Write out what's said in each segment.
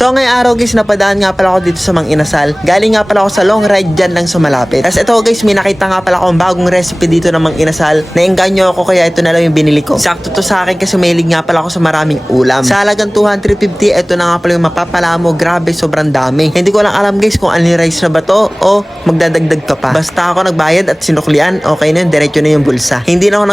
So ngayong araw guys, napadaan nga pala ako dito sa Mang Inasal. Galing nga pala ako sa long ride dyan lang sa malapit. Tapos ito guys, may nakita nga pala akong bagong recipe dito ng Mang Inasal. Naengganyo ako kaya ito na lang yung binili ko. Sakto to sa akin kasi mahilig nga pala ako sa maraming ulam. Sa halagang 250, ito na nga pala yung mapapala mo. Grabe, sobrang dami. Hindi ko lang alam guys kung only rice na ba to o magdadagdag ka pa. Basta ako nagbayad at sinuklian, okay na yun, diretso na yung bulsa. Hindi na ako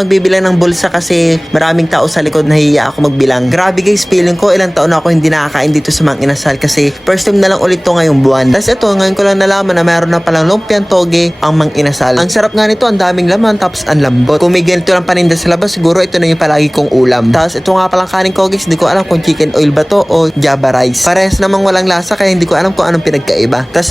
nagbibilang ng bulsa kasi maraming tao sa likod nahiya ako magbilang. Grabe guys, feeling ko ilang taon na ako hindi nakakain dito sa Mang Inasal kasi first time na lang ulit to ngayong buwan. Tapos ito, ngayon ko lang nalaman na meron na palang lumpiang toge ang Mang Inasal. Ang sarap nga nito, ang daming laman tapos ang lambot. Kung may ganito lang paninda sa labas, siguro ito na yung palagi kong ulam. Tapos ito nga palang kanin ko guys, hindi ko alam kung chicken oil ba to o java rice. Parehas namang walang lasa kaya hindi ko alam kung anong pinagkaiba. Tapos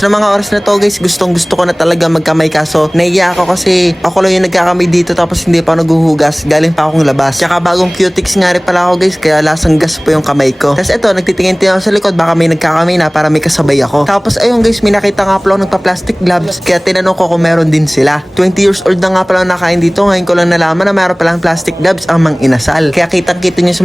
ng mga oras na to guys, gustong gusto ko na talaga magkamay kaso naiya ako kasi ako lang yung nagkakamay dito tapos hindi pa naguhugas. Galing pa akong labas. Tsaka bagong cutics nga rin pala ako guys kaya lasang gas po yung kamay ko. Tapos ito, nagtitingin-tingin ako sa likod baka may nagkakamay na para may kasabay ako. Tapos ayun guys, may nakita nga pala nagpa-plastic gloves kaya tinanong ko kung meron din sila. 20 years old na nga pala nakain dito. Ngayon ko lang nalaman na meron palang plastic gloves ang mang inasal. Kaya kitang-kita niyo sa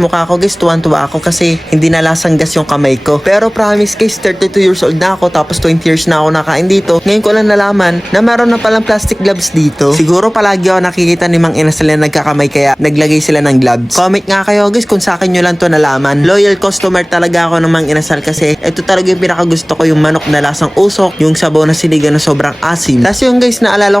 mukha ko guys, tuwan-tuwa ako kasi hindi na lasang gas yung kamay ko. Pero promise guys, 32 years old na ako tapos 20 years na ako nakain dito. Ngayon ko lang nalaman na meron na palang plastic gloves dito. Siguro palagi ako nakikita ni Mang Inasal na nagkakamay kaya naglagay sila ng gloves. Comment nga kayo guys kung sa akin nyo lang to nalaman. Loyal customer talaga ako ng Mang Inasal kasi ito talaga yung pinakagusto ko yung manok na lasang usok, yung sabaw na sinigang na sobrang asim. Tapos yung guys, naalala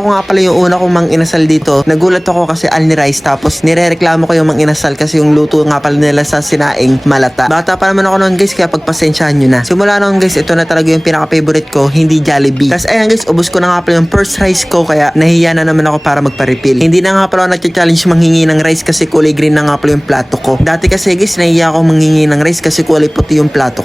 ko nga pala yung una kong Mang Inasal dito. Nagulat ako kasi alni rice tapos nirereklamo ko yung Mang Inasal kasi yung luto nga pala nila sa sinaing malata. Bata pa naman ako noon guys kaya pagpasensyahan nyo na. Simula noon guys, ito na talaga yung pinaka-favorite ko, hindi Jollibee. Tapos ayan guys, ubos ko na nga pala yung first rice ko kaya nahiya na naman ako para magpa-refill. Hindi na nga pala ako nag-challenge manghingi ng rice kasi kulay green na nga pala yung plato ko. Dati kasi guys, nahiya ako manghingi ng rice kasi kulay puti yung plato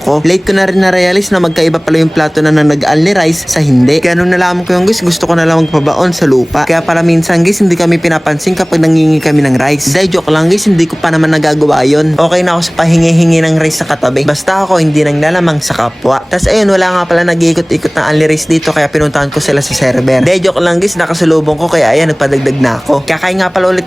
ko. Late ko na rin na-realize na magkaiba pala yung plato na nag-al ni rice sa hindi. Ganun na lamang ko yung guys, gusto ko na lang magpabaon sa lupa. Kaya para minsan guys, hindi kami pinapansin kapag nangingi kami ng rice. Dahil joke lang guys, hindi ko pa naman nagagawa yon. Okay na ako sa pahingi-hingi ng rice sa katabi. Basta ako hindi nang lalamang sa kapwa. Tapos ayun, wala nga pala nag-iikot-ikot ng only rice dito kaya pinuntahan ko sila sa server. Dahil joke lang guys, nakasalubong ko kaya ayan, nagpadagdag na ako. Kakain nga pala ulit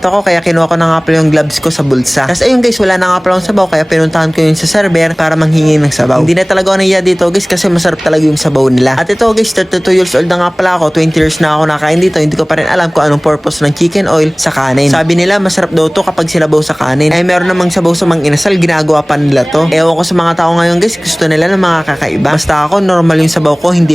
ako kaya kinuha ko na nga pala yung gloves ko sa bulsa. Tapos ayun guys, wala na nga pala akong sabaw kaya pinuntahan ko yun sa server para manghingi ng sabaw. Hindi na talaga ako nahiya dito guys kasi masarap talaga yung sabaw nila. At ito guys, 32 years old na nga pala ako, 20 years na ako nakain dito, hindi ko pa rin alam kung anong purpose ng chicken oil sa kanin. Sabi nila masarap daw to kapag sinabaw sa kanin. Ay meron namang sabaw sa mang inasal, ginagawa pa nila to. Ewan ko sa mga tao ngayon guys, gusto nila ng mga kakaiba. Basta ako, normal yung sabaw ko, hindi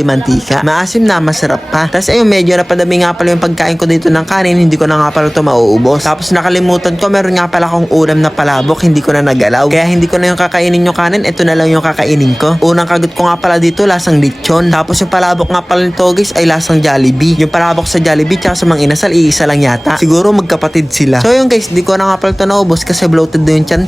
mantika. Maasim na, masarap pa. Tapos ayun, medyo napadami nga pala yung pagkain ko dito ng kanin, hindi ko na nga pala to mauubos. Tapos nakalimutan ko, meron nga pala akong ulam na palabok, hindi ko na nagalaw. Kaya hindi ko na yung kakainin yung kanin, ito na lang yung kakainin ko. Unang kagat ko nga pala dito, lasang lechon. Tapos yung palabok nga pala nito guys, ay lasang Jollibee. Yung palabok sa Jollibee, tsaka sa Mang Inasal, iisa lang yata. Siguro magkapatid sila. So yun guys, di ko na nga pala ito naubos kasi bloated na yung chan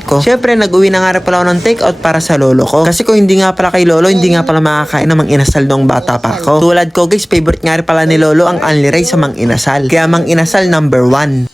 ko. Syempre, nag-uwi na nga rin pala ako ng takeout para sa lolo ko. Kasi kung hindi nga pala kay lolo, hindi nga pala makakain ng Mang Inasal nung bata pa ako. Tulad ko guys, favorite nga rin pala ni lolo ang only rice sa Mang Inasal. Kaya Mang Inasal number one.